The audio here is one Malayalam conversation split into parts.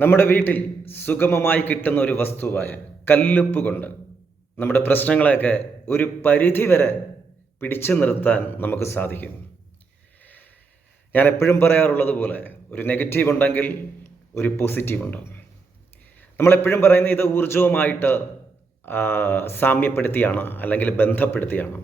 നമ്മുടെ വീട്ടിൽ സുഗമമായി കിട്ടുന്ന ഒരു വസ്തുവായ കല്ലുപ്പ് കൊണ്ട് നമ്മുടെ പ്രശ്നങ്ങളെയൊക്കെ ഒരു പരിധി വരെ പിടിച്ചു നിർത്താൻ നമുക്ക് സാധിക്കും. ഞാൻ എപ്പോഴും പറയാറുള്ളത് പോലെ ഒരു നെഗറ്റീവ് ഉണ്ടെങ്കിൽ ഒരു പോസിറ്റീവ് ഉണ്ട്? നമ്മളെപ്പോഴും പറയുന്നത് ഇത് ഊർജവുമായിട്ട് സാമ്യപ്പെടുത്തിയാണ് അല്ലെങ്കിൽ ബന്ധപ്പെടുത്തിയാണ്.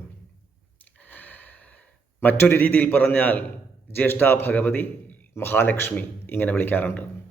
മറ്റൊരു രീതിയിൽ പറഞ്ഞാൽ ജ്യേഷ്ഠ ഭഗവതി മഹാലക്ഷ്മി ഇങ്ങനെ വിളിക്കാറുണ്ട്.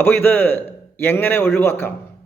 അപ്പോൾ ഇത് എങ്ങനെ ഒഴിവാക്കാം?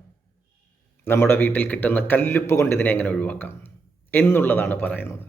നമ്മുടെ വീട്ടിൽ കിട്ടുന്ന കല്ലുപ്പ് കൊണ്ട് ഇതിനെ എങ്ങനെ ഒഴിവാക്കാം? എന്നുള്ളതാണ് പറയുന്നത്.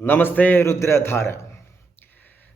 നമസ്തേ രുദ്രധാര.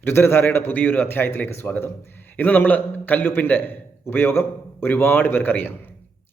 രുദ്രധാരയുടെ പുതിയൊരു അധ്യായത്തിലേക്ക് സ്വാഗതം. ഇന്ന് നമ്മൾ കല്ലുപ്പിന്റെ ഉപയോഗം ഒരുപാട് പേർക്കറിയാം.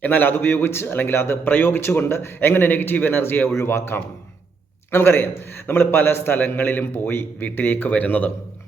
എന്നാൽ അത് ഉപയോഗിച്ച് അല്ലെങ്കിൽ അത് പ്രയോഗിച്ചുകൊണ്ട് എങ്ങനെ നെഗറ്റീവ് എനർജിയെ ഒഴിവാക്കാം? നമുക്കറിയാം. നമ്മൾ പല സ്ഥലങ്ങളിലും പോയി വീട്ടിലേക്ക് വരുന്നത്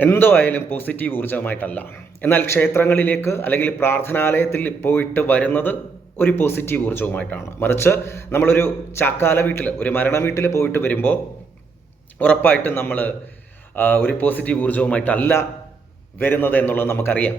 എന്തോ ആയാലും പോസിറ്റീവ് ഊർജമായിട്ടല്ല എന്നാൽ ക്ഷേത്രങ്ങളിലേക്ക് അല്ലെങ്കിൽ പ്രാർത്ഥനാലയത്തിൽ പോയിട്ട് വരുന്നത് ഒരു പോസിറ്റീവ് ഊർജവുമായിട്ടാണ്. മറിച്ച് നമ്മളൊരു ചാക്കാല വീട്ടിൽ ഒരു മരണ വീട്ടിൽ പോയിട്ട് വരുമ്പോൾ ഉറപ്പായിട്ടും നമ്മൾ ഒരു പോസിറ്റീവ് ഊർജവുമായിട്ടല്ല വരുന്നത് എന്നുള്ളത് നമുക്കറിയാം.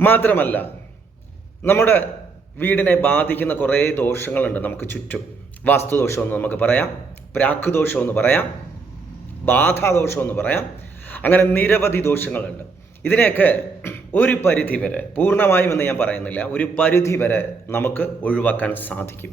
മാത്രമല്ല നമ്മുടെ വീടിനെ ബാധിക്കുന്ന കുറേ ദോഷങ്ങളുണ്ട് നമുക്ക് ചുറ്റും. വാസ്തുദോഷമെന്ന് നമുക്ക് പറയാം പ്രാക്കുദോഷമെന്ന് പറയാം. ബാധാദോഷമെന്ന് പറയാം. അങ്ങനെ നിരവധി ദോഷങ്ങളുണ്ട്. ഇതിനെയൊക്കെ ഒരു പരിധി വരെ പൂർണമായും എന്ന് ഞാൻ പറയുന്നില്ല ഒരു പരിധി വരെ നമുക്ക് ഒഴിവാക്കാൻ സാധിക്കും.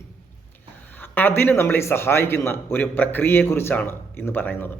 അതിന് നമ്മളെ സഹായിക്കുന്ന ഒരു പ്രക്രിയയെക്കുറിച്ചാണ് ഇന്ന് പറയുന്നത്.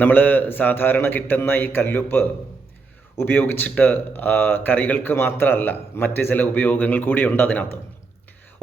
നമ്മൾ സാധാരണ കിട്ടുന്ന ഈ കല്ലുപ്പ് ഉപയോഗിച്ചിട്ട് കറികൾക്ക് മാത്രമല്ല മറ്റ് ചില ഉപയോഗങ്ങൾ കൂടിയുണ്ട് അതിനകത്ത്.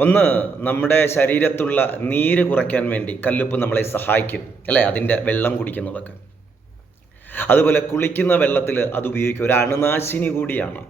ഒന്ന് നമ്മുടെ ശരീരത്തുള്ള നീര് കുറയ്ക്കാൻ വേണ്ടി കല്ലുപ്പ് നമ്മളെ സഹായിക്കും അല്ലേ? അതിന്റെ വെള്ളം കുടിക്കുന്നതൊക്കെ. അതുപോലെ കുളിക്കുന്ന വെള്ളത്തിൽ അത് ഉപയോഗിക്കും ഒരു അണുനാശിനി കൂടിയാണ്.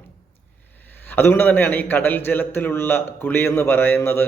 അതുകൊണ്ട് തന്നെയാണ് ഈ കടൽ ജലത്തിലുള്ള കുളി എന്ന് പറയുന്നത്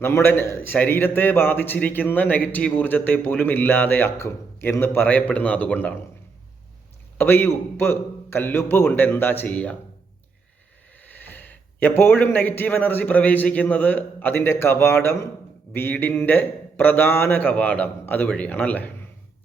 നമ്മുടെ ശരീരത്തെ ബാധിച്ചിരിക്കുന്ന നെഗറ്റീവ് ഊർജത്തെ പോലും ഇല്ലാതെയാക്കും എന്ന് പറയപ്പെടുന്നത് അതുകൊണ്ടാണ്. അപ്പോൾ ഈ ഉപ്പ് കല്ലുപ്പ് കൊണ്ട് എന്താ ചെയ്യുക? എപ്പോഴും നെഗറ്റീവ് എനർജി പ്രവേശിക്കുന്നത് അതിന്റെ കവാടം വീടിന്റെ പ്രധാന കവാടം അതുവഴിയാണല്ലേ?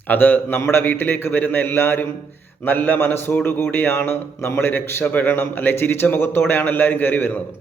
അത് നമ്മുടെ വീട്ടിലേക്ക് വരുന്ന എല്ലാവരും നല്ല മനസ്സോടുകൂടിയാണ് നമ്മൾ രക്ഷപ്പെടണം അല്ലെ ചിരിച്ച മുഖത്തോടെയാണ് എല്ലാവരും കയറി വരുന്നത്.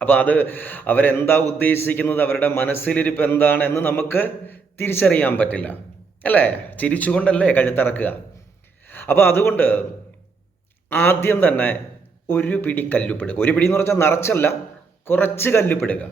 അപ്പോൾ അത് അവരെന്താ ഉദ്ദേശിക്കുന്നത് അവരുടെ മനസ്സിലിരിപ്പ് എന്താണെന്ന് നമുക്ക് തിരിച്ചറിയാൻ പറ്റില്ല. അല്ലേ? ചിരിച്ചുകൊണ്ടല്ലേ കഴുത്തിറക്കുക. അപ്പോൾ അതുകൊണ്ട് ആദ്യം തന്നെ ഒരു പിടി കല്ലുപ്പെടുക ഒരു പിടി എന്ന് പറഞ്ഞാൽ നിറച്ചല്ല കുറച്ച് കല്ലുപ്പെടുക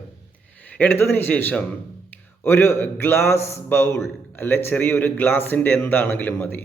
എടുത്തതിന് ശേഷം ഒരു ഗ്ലാസ് ബൗൾ അല്ലെ ചെറിയൊരു ഗ്ലാസിന്റെ എന്താണെങ്കിലും മതി.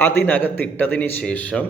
അതിനകത്തിട്ടതിന് ശേഷം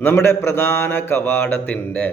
നമ്മുടെ പ്രധാന കവാടത്തിന്റെ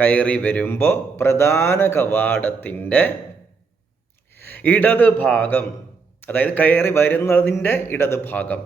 കയറി വരുമ്പോൾ പ്രധാന കവാടത്തിന്റെ ഇടത് ഭാഗം അതായത് കയറി വരുന്നതിന്റെ ഇടത് ഭാഗം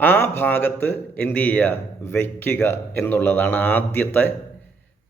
ആ ഭാഗത്ത് എന്ത് ചെയ്യുക? വയ്ക്കുക എന്നുള്ളതാണ് ആദ്യത്തെ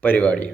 പരിപാടി.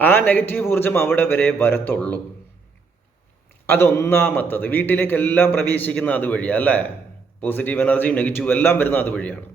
ആ നെഗറ്റീവ് ഊർജം അവിടെ വരെ വരത്തുള്ളൂ. അതൊന്നാമത്തത് വീട്ടിലേക്കെല്ലാം പ്രവേശിക്കുന്ന അതുവഴിയാണ് അല്ലേ? പോസിറ്റീവ് എനർജിയും നെഗറ്റീവും എല്ലാം വരുന്ന അതുവഴിയാണ്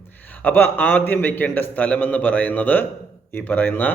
അപ്പോൾ ആദ്യം വെക്കേണ്ട സ്ഥലമെന്ന് പറയുന്നത് ഈ പറയുന്ന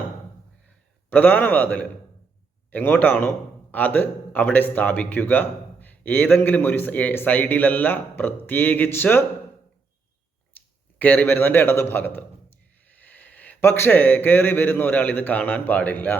പ്രധാന എങ്ങോട്ടാണോ അത് അവിടെ സ്ഥാപിക്കുക. ഏതെങ്കിലും ഒരു സൈഡിലല്ല പ്രത്യേകിച്ച് കയറി വരുന്നതിന്റെ ഇടത് ഭാഗത്ത്. പക്ഷേ കയറി വരുന്ന ഒരാൾ ഇത് കാണാൻ പാടില്ല.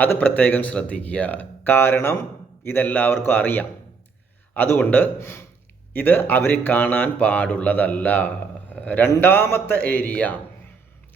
അത് പ്രത്യേകം ശ്രദ്ധിക്കുക. കാരണം ഇതെല്ലാവർക്കും അറിയാം. അതുകൊണ്ട് ഇത് അവർ കാണാൻ പാടുള്ളതല്ല. രണ്ടാമത്തെ ഏരിയ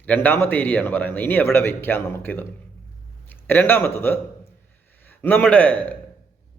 രണ്ടാമത്തെ ഏരിയയാണ് പറയുന്നത്. ഇനി എവിടെ വയ്ക്കാം നമുക്കിത്? രണ്ടാമത്തത് നമ്മുടെ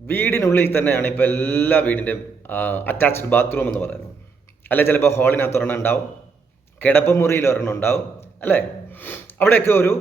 വീടിനുള്ളിൽ തന്നെയാണ് ഇപ്പോൾ എല്ലാ വീടിന്റെയും അറ്റാച്ച്ഡ് ബാത്റൂം എന്ന് പറയുന്നത്. അല്ലെ ചിലപ്പോൾ ഹാളിനകത്ത് ഒരെണ്ണം ഉണ്ടാവും. കിടപ്പ് മുറിയിൽ ഒരെണ്ണം ഉണ്ടാവും അല്ലേ? അവിടെയൊക്കെ ഒരു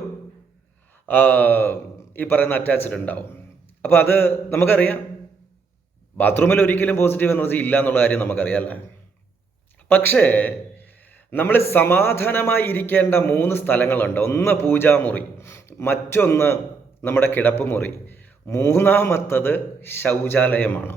ഈ പറയുന്ന അറ്റാച്ച്ഡ് ഉണ്ടാവും. അപ്പോൾ അത് നമുക്കറിയാം. ബാത്റൂമിൽ ഒരിക്കലും പോസിറ്റീവ് എനർജി ഇല്ല എന്നുള്ള കാര്യം നമുക്കറിയാം അല്ലേ? പക്ഷേ നമ്മൾ സമാധാനമായി ഇരിക്കേണ്ട മൂന്ന് സ്ഥലങ്ങളുണ്ട്. ഒന്ന് പൂജാമുറി മറ്റൊന്ന് നമ്മുടെ കിടപ്പുമുറി മൂന്നാമത്തത് ശൗചാലയമാണ്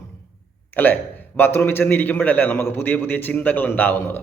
അല്ലേ? ബാത്റൂമിൽ ചെന്നിരിക്കുമ്പോഴല്ലേ നമുക്ക് പുതിയ പുതിയ ചിന്തകൾ ഉണ്ടാവുന്നത്.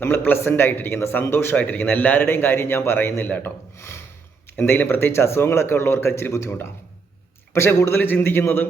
നമ്മൾ പ്ലസന്റ് ആയിട്ടിരിക്കുന്ന സന്തോഷമായിട്ടിരിക്കുന്ന എല്ലാവരുടെയും കാര്യം ഞാൻ പറയുന്നില്ല കേട്ടോ. എന്തെങ്കിലും പ്രത്യേകിച്ച് അസുഖങ്ങളൊക്കെ ഉള്ളവർക്ക് ഇച്ചിരി ബുദ്ധിമുട്ടാണ് പക്ഷേ കൂടുതൽ ചിന്തിക്കുന്നതും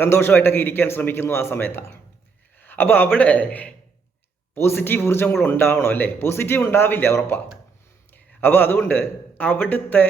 സന്തോഷമായിട്ടൊക്കെ ഇരിക്കാൻ ശ്രമിക്കുന്നു ആ സമയത്താണ് അപ്പോൾ അവിടെ പോസിറ്റീവ് ഊർജം കൂടെ ഉണ്ടാവണം അല്ലേ? പോസിറ്റീവ് ഉണ്ടാവില്ല ഉറപ്പാണ് അപ്പോൾ അതുകൊണ്ട് അവിടുത്തെ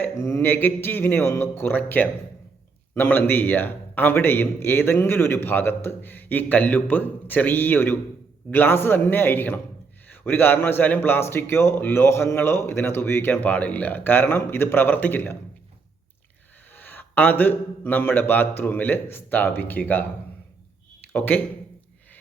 നെഗറ്റീവിനെ ഒന്ന് കുറയ്ക്കാൻ നമ്മൾ എന്ത് ചെയ്യുക? അവിടെയും ഏതെങ്കിലും ഒരു ഭാഗത്ത് ഈ കല്ലുപ്പ് ചെറിയൊരു ഗ്ലാസ് തന്നെ ആയിരിക്കണം. ഒരു കാരണവശാലും പ്ലാസ്റ്റിക്കോ ലോഹങ്ങളോ ഇതിനകത്ത് ഉപയോഗിക്കാൻ പാടില്ല. കാരണം ഇത് പ്രവർത്തിക്കില്ല. അത് നമ്മുടെ ബാത്റൂമിൽ സ്ഥാപിക്കുക. ഓക്കെ?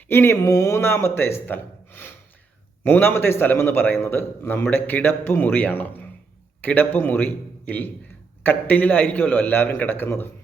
ഇനി മൂന്നാമത്തെ സ്ഥലം. മൂന്നാമത്തെ സ്ഥലം എന്ന് പറയുന്നത് നമ്മുടെ കിടപ്പ് മുറിയാണ്. കിടപ്പ് മുറിയിൽ കട്ടിലിലായിരിക്കുമല്ലോ എല്ലാവരും കിടക്കുന്നത്.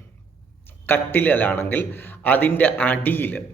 കട്ടിലിലാണെങ്കിൽ അതിന്റെ അടിയിൽ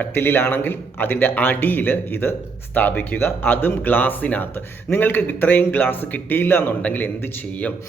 കട്ടിലിലാണെങ്കിൽ അതിന്റെ അടിയിൽ ഇത് സ്ഥാപിക്കുക. അതും ഗ്ലാസ്സിനകത്ത്. നിങ്ങൾക്ക് ഇത്രയും ഗ്ലാസ് കിട്ടിയില്ല എന്നുണ്ടെങ്കിൽ എന്ത് ചെയ്യും?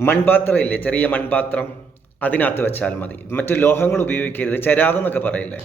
മൺപാത്രം ഇല്ലേ ചെറിയ മൺപാത്രം അതിനകത്ത് വെച്ചാൽ മതി. മറ്റ് ലോഹങ്ങൾ ഉപയോഗിക്കരുത്. ചരാതെന്നൊക്കെ പറയില്ലേ?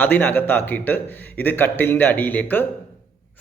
അതിനകത്താക്കിയിട്ട് ഇത് കട്ടിലിന്റെ അടിയിലേക്ക്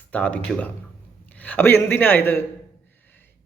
സ്ഥാപിക്കുക. അപ്പോൾ എന്തിനാ ഇത്?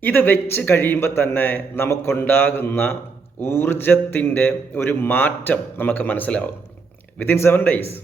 ഇത് വെച്ച് കഴിയുമ്പോൾ തന്നെ നമുക്കുണ്ടാകുന്ന ഊർജത്തിന്റെ ഒരു മാറ്റം നമുക്ക് മനസ്സിലാവും. വിത്തിൻ സെവൻ ഡേയ്സ്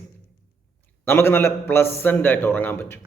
നമുക്ക് നല്ല പ്ലസന്റ് ആയിട്ട് ഉറങ്ങാൻ പറ്റും.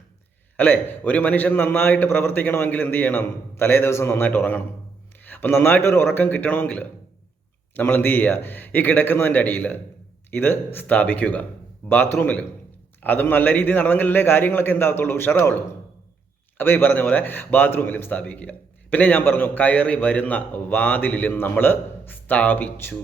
അല്ലേ? ഒരു മനുഷ്യൻ നന്നായിട്ട് പ്രവർത്തിക്കണമെങ്കിൽ എന്ത് ചെയ്യണം? തലേ ദിവസം നന്നായിട്ട് ഉറങ്ങണം. അപ്പം നന്നായിട്ടൊരു ഉറക്കം കിട്ടണമെങ്കിൽ നമ്മൾ എന്ത് ചെയ്യുക? ഈ കിടക്കുന്നതിന്റെ അടിയിൽ ഇത് സ്ഥാപിക്കുക. ബാത്റൂമിൽ. അതും നല്ല രീതിയിൽ നടന്നെങ്കിലല്ലേ കാര്യങ്ങളൊക്കെ എന്താകത്തുള്ളൂ ഉഷാറാവുള്ളൂ. അപ്പോൾ ഈ പറഞ്ഞ പോലെ ബാത്റൂമിലും സ്ഥാപിക്കുക. പിന്നെ ഞാൻ പറഞ്ഞു കയറി വരുന്ന വാതിലിലും നമ്മൾ സ്ഥാപിച്ചു.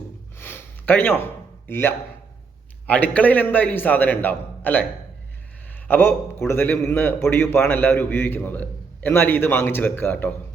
കഴിഞ്ഞോ? ഇല്ല. അടുക്കളയിൽ എന്തായാലും ഈ സാധനം ഉണ്ടാവും അല്ലേ? അപ്പോൾ കൂടുതലും ഇന്ന് പൊടിയുപ്പാണ് എല്ലാവരും ഉപയോഗിക്കുന്നത്. എന്നാൽ ഇത് വാങ്ങിച്ച് വെക്കുക കേട്ടോ.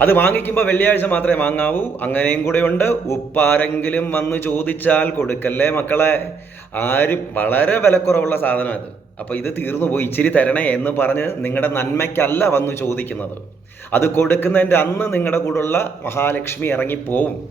അത് വാങ്ങിക്കുമ്പോൾ വെള്ളിയാഴ്ച മാത്രമേ വാങ്ങാവൂ. അങ്ങനെയും കൂടെ ഉണ്ട്. ഉപ്പാരെങ്കിലും വന്ന് ചോദിച്ചാൽ കൊടുക്കല്ലേ മക്കളെ? ആരും വളരെ വിലക്കുറവുള്ള സാധനം അത് അപ്പോൾ ഇത് തീർന്നു പോയി. ഇച്ചിരി തരണേ എന്ന് പറഞ്ഞ് നിങ്ങളുടെ നന്മയ്ക്കല്ല വന്ന് ചോദിക്കുന്നത്. അത് കൊടുക്കുന്നതിന്റെ അന്ന് നിങ്ങളുടെ കൂടെയുള്ള മഹാലക്ഷ്മി ഇറങ്ങിപ്പോവും.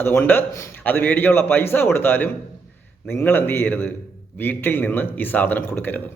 അതുകൊണ്ട് അത് മേടിക്കാനുള്ള പൈസ കൊടുത്താലും നിങ്ങൾ എന്ത് ചെയ്യരുത്? വീട്ടിൽ നിന്ന് ഈ സാധനം കൊടുക്കരുത്.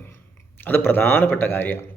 അത് പ്രധാനപ്പെട്ട കാര്യമാണ്.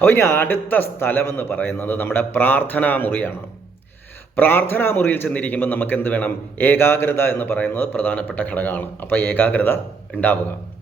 അപ്പോൾ ഇനി അടുത്ത സ്ഥലമെന്ന് പറയുന്നത് നമ്മുടെ പ്രാർത്ഥനാ മുറിയാണ് പ്രാർത്ഥനാ മുറിയിൽ ചെന്നിരിക്കുമ്പോൾ നമുക്ക് എന്ത് വേണം? ഏകാഗ്രത എന്ന് പറയുന്നത് പ്രധാനപ്പെട്ട ഘടകമാണ്. അപ്പോൾ ഏകാഗ്രത ഉണ്ടാവുക.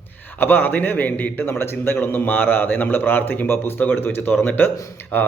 അപ്പോൾ അതിന് വേണ്ടിയിട്ട് നമ്മുടെ ചിന്തകളൊന്നും മാറാതെ നമ്മൾ പ്രാർത്ഥിക്കുമ്പോൾ പുസ്തകം എടുത്ത് വെച്ച് തുറന്നിട്ട്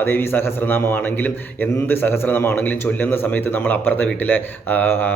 ദേവി സഹസ്രനാമമാണെങ്കിലും എന്ത് സഹസ്രനാമമാണെങ്കിലും ചൊല്ലുന്ന സമയത്ത് നമ്മൾ അപ്പുറത്തെ വീട്ടിലെ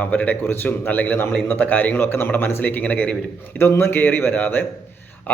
അവരുടെ കുറിച്ചും അല്ലെങ്കിൽ നമ്മൾ ഇന്നത്തെ കാര്യങ്ങളൊക്കെ നമ്മുടെ മനസ്സിലേക്ക് ഇങ്ങനെ കയറി വരും. ഇതൊന്നും കയറി വരാതെ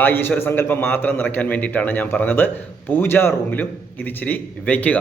ആ ഈശ്വര സങ്കല്പം മാത്രം നിറയ്ക്കാൻ വേണ്ടിയിട്ടാണ് ഞാൻ പറഞ്ഞത്. പൂജാ റൂമിലും ഇതിച്ചിരി വയ്ക്കുക.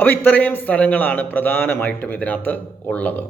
അപ്പോൾ ഇത്രയും സ്ഥലങ്ങളാണ് പ്രധാനമായിട്ടും ഇതിനകത്ത് ഉള്ളത്.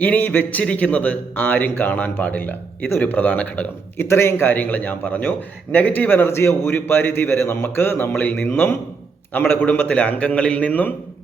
ഇനി വെച്ചിരിക്കുന്നത് ആരും കാണാൻ പാടില്ല. ഇതൊരു പ്രധാന ഘടകം. ഇത്രയും കാര്യങ്ങൾ ഞാൻ പറഞ്ഞു. നെഗറ്റീവ് എനർജിയെ ഒരു പരിധി വരെ നമുക്ക് നമ്മളിൽ നിന്നും നമ്മുടെ കുടുംബത്തിലെ അംഗങ്ങളിൽ നിന്നും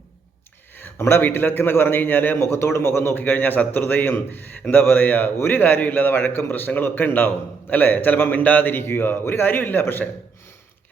നമ്മുടെ വീട്ടിലൊക്കെ എന്നൊക്കെ പറഞ്ഞു കഴിഞ്ഞാൽ മുഖത്തോട് മുഖം നോക്കിക്കഴിഞ്ഞാൽ ശത്രുതയും എന്താ പറയുക ഒരു കാര്യമില്ലാതെ വഴക്കും പ്രശ്നങ്ങളും ഒക്കെ ഉണ്ടാവും. അല്ലേ? ചിലപ്പം മിണ്ടാതിരിക്കുക. ഒരു കാര്യമില്ല പക്ഷേ.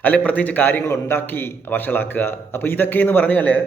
അല്ലെ പ്രത്യേകിച്ച് കാര്യങ്ങൾ ഉണ്ടാക്കി വഷളാക്കുക. അപ്പോൾ ഇതൊക്കെ എന്ന് പറഞ്ഞാൽ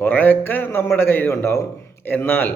കുറേയൊക്കെ നമ്മുടെ കയ്യിലുണ്ടാവും. എന്നാൽ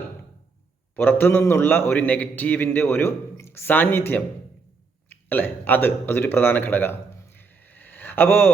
പുറത്തു നിന്നുള്ള ഒരു നെഗറ്റീവിന്റെ ഒരു സാന്നിധ്യം അല്ലേ? അത് അതൊരു പ്രധാന ഘടക. അപ്പോൾ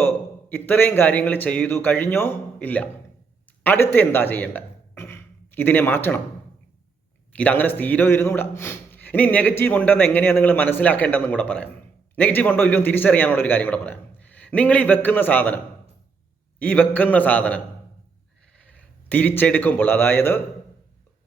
ഇത്രയും കാര്യങ്ങൾ ചെയ്തു കഴിഞ്ഞോ? ഇല്ല. അടുത്ത എന്താ ചെയ്യേണ്ട ഇതിനെ മാറ്റണം. ഇതങ്ങനെ സ്ഥിരം ഇരുന്നൂടാ. ഇനി നെഗറ്റീവ് ഉണ്ടെന്ന് എങ്ങനെയാണ് നിങ്ങൾ മനസ്സിലാക്കേണ്ടതെന്നും കൂടെ പറയാം. നെഗറ്റീവ് ഉണ്ടോ ഇല്ലയോ തിരിച്ചറിയാനുള്ള ഒരു കാര്യം കൂടെ പറയാം. നിങ്ങൾ ഈ വെക്കുന്ന സാധനം ഈ വെക്കുന്ന സാധനം തിരിച്ചെടുക്കുമ്പോൾ അതായത്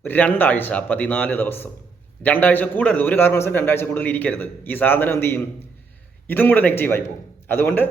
രണ്ടാഴ്ച പതിനാല് ദിവസം. രണ്ടാഴ്ച കൂടരുത്. ഒരു കാരണവശാലും രണ്ടാഴ്ച കൂടുതൽ ഇരിക്കരുത്. ഈ സാധനം എന്ത് ചെയ്യും? ഇതും കൂടെ നെഗറ്റീവായി പോകും. അതുകൊണ്ട്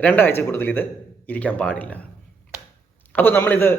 രണ്ടാഴ്ച കൂടുതൽ ഇത് ഇരിക്കാൻ പാടില്ല. അപ്പോൾ നമ്മളിത്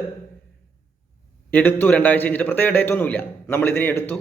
എടുത്തു. രണ്ടാഴ്ച കഴിഞ്ഞിട്ട് പ്രത്യേക ഡേറ്റ് ഒന്നുമില്ല. നമ്മൾ ഇതിനെ എടുത്തു.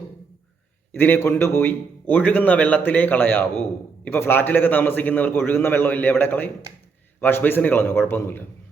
ഇതിനെ കൊണ്ടുപോയി ഒഴുകുന്ന വെള്ളത്തിലേ കളയാവൂ. ഇപ്പോൾ ഫ്ലാറ്റിലൊക്കെ താമസിക്കുന്നവർക്ക് ഒഴുകുന്ന വെള്ളമില്ലേ? എവിടെ കളയും? വാഷ് ബേസിന് കളഞ്ഞു? കുഴപ്പമൊന്നുമില്ല.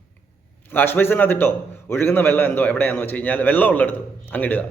വാഷ് അതിട്ടോ ഒഴുകുന്ന വെള്ളം എന്തോ എവിടെയാണെന്ന് വെച്ച് കഴിഞ്ഞാൽ വെള്ളം ഉള്ളിടത്ത് അങ്ങിടുക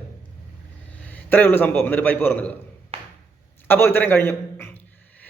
ഇത്രയേ ഉള്ളൂ സംഭവം. എന്നിട്ട് പൈപ്പ് തുറന്നിടുക. അപ്പോൾ ഇത്രയും കഴിഞ്ഞു.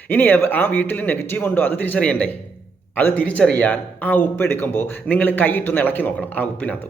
ഇനി ആ വീട്ടിൽ നെഗറ്റീവ് ഉണ്ടോ? അത് തിരിച്ചറിയണ്ടേ? അത് തിരിച്ചറിയാൻ ആ ഉപ്പ് എടുക്കുമ്പോൾ നിങ്ങൾ കൈയിട്ടൊന്ന് ഇളക്കി നോക്കണം ആ ഉപ്പിനകത്ത്.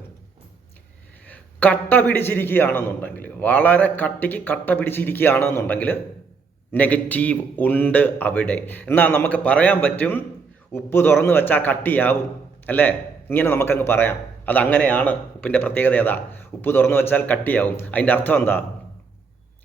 കട്ട പിടിച്ചിരിക്കുകയാണെന്നുണ്ടെങ്കിൽ വളരെ കട്ടിക്ക് കട്ട പിടിച്ചിരിക്കുകയാണെന്നുണ്ടെങ്കിൽ നെഗറ്റീവ് ഉണ്ട് അവിടെ. എന്നാൽ നമുക്ക് പറയാൻ പറ്റും ഉപ്പ് തുറന്നു വെച്ചാൽ കട്ടിയാവും അല്ലേ? ഇങ്ങനെ നമുക്കങ്ങ് പറയാം. അത് അങ്ങനെയാണ് ഉപ്പിന്റെ പ്രത്യേകത ഏതാ? ഉപ്പ് തുറന്നു വെച്ചാൽ കട്ടിയാവും. അതിന്റെ അർത്ഥം എന്താ?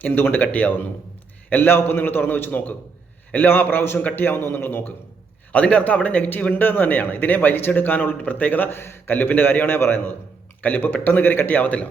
എന്തുകൊണ്ട് കട്ടിയാവുന്നു? എല്ലാ ഉപ്പും നിങ്ങൾ തുറന്നു വെച്ച് നോക്ക്. എല്ലാ പ്രാവശ്യവും കട്ടിയാവുന്നു നിങ്ങൾ നോക്ക്. അതിന്റെ അർത്ഥം അവിടെ നെഗറ്റീവ് ഉണ്ട് എന്ന് തന്നെയാണ്. ഇതിനെ വലിച്ചെടുക്കാനുള്ള ഒരു പ്രത്യേകത കല്ലുപ്പിന്റെ കാര്യമാണേ പറയുന്നത്. കല്ലുപ്പ് പെട്ടെന്ന് കയറി കട്ടിയാവത്തില്ല.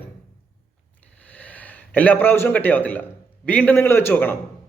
എല്ലാ പ്രാവശ്യവും കട്ടിയാവത്തില്ല. വീണ്ടും നിങ്ങൾ വെച്ച് നോക്കണം.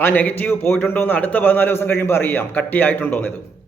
ആ നെഗറ്റീവ് പോയിട്ടുണ്ടോ എന്ന് അടുത്ത പതിനാല് ദിവസം കഴിയുമ്പോൾ അറിയാം കട്ടിയായിട്ടുണ്ടോ എന്ന് ഇത്.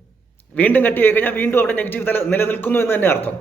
വീണ്ടും കട്ടിയായി കഴിഞ്ഞാൽ വീണ്ടും അവിടെ നെഗറ്റീവ് തല നിലനിൽക്കുന്നു എന്ന് തന്നെ അർത്ഥം.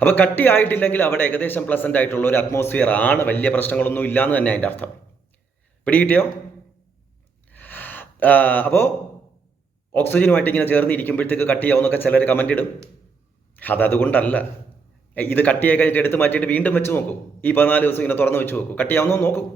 അപ്പോൾ കട്ടിയായിട്ടില്ലെങ്കിൽ അവിടെ ഏകദേശം പ്ലസന്റ് ആയിട്ടുള്ള ഒരു അറ്റ്മോസ്ഫിയർ ആണ്. വലിയ പ്രശ്നങ്ങളൊന്നും ഇല്ല എന്ന് തന്നെ അതിന്റെ അർത്ഥം. പിടികിട്ടിയോ? അപ്പോൾ ഓക്സിജനുമായിട്ട് ഇങ്ങനെ ചേർന്ന് ഇരിക്കുമ്പോഴത്തേക്ക് കട്ടിയാവുന്നൊക്കെ ചിലർ കമന്റ് ഇടും. അതതുകൊണ്ടല്ല. ഇത് കട്ടിയായി കഴിഞ്ഞിട്ട് എടുത്ത് മാറ്റിയിട്ട് വീണ്ടും വെച്ച് നോക്കും. ഈ പതിനാല് ദിവസം ഇങ്ങനെ തുറന്ന് വെച്ച് നോക്കൂ. കട്ടിയാവുന്നോ നോക്കും.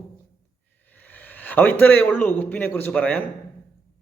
അപ്പോൾ ഇത്രയേ ഉള്ളൂ ഉപ്പിനെക്കുറിച്ച് പറയാൻ.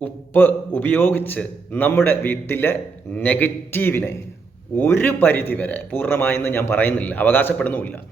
ഉപ്പ് ഉപയോഗിച്ച് നമ്മുടെ വീട്ടിലെ നെഗറ്റീവിനെ ഒരു പരിധി വരെ പൂർണമായെന്ന് ഞാൻ പറയുന്നില്ല അവകാശപ്പെടുന്നുമില്ല.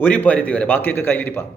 ഒരു പരിധി വരെ ബാക്കിയൊക്കെ കയ്യിലിരിപ്പാ.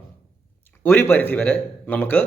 ഒരു പരിധി വരെ നമുക്ക്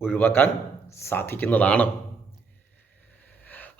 ഒഴിവാക്കാൻ സാധിക്കുന്നതാണ്.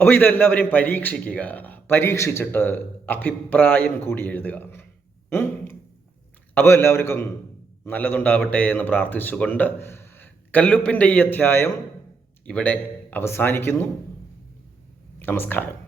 അപ്പോൾ ഇതെല്ലാവരെയും പരീക്ഷിക്കുക പരീക്ഷിച്ചിട്ട് അഭിപ്രായം കൂടി എഴുതുക? അപ്പോൾ എല്ലാവർക്കും നല്ലതുണ്ടാവട്ടെ എന്ന് പ്രാർത്ഥിച്ചുകൊണ്ട് കല്ലുപ്പിന്റെ ഈ അധ്യായം ഇവിടെ അവസാനിക്കുന്നു. നമസ്കാരം.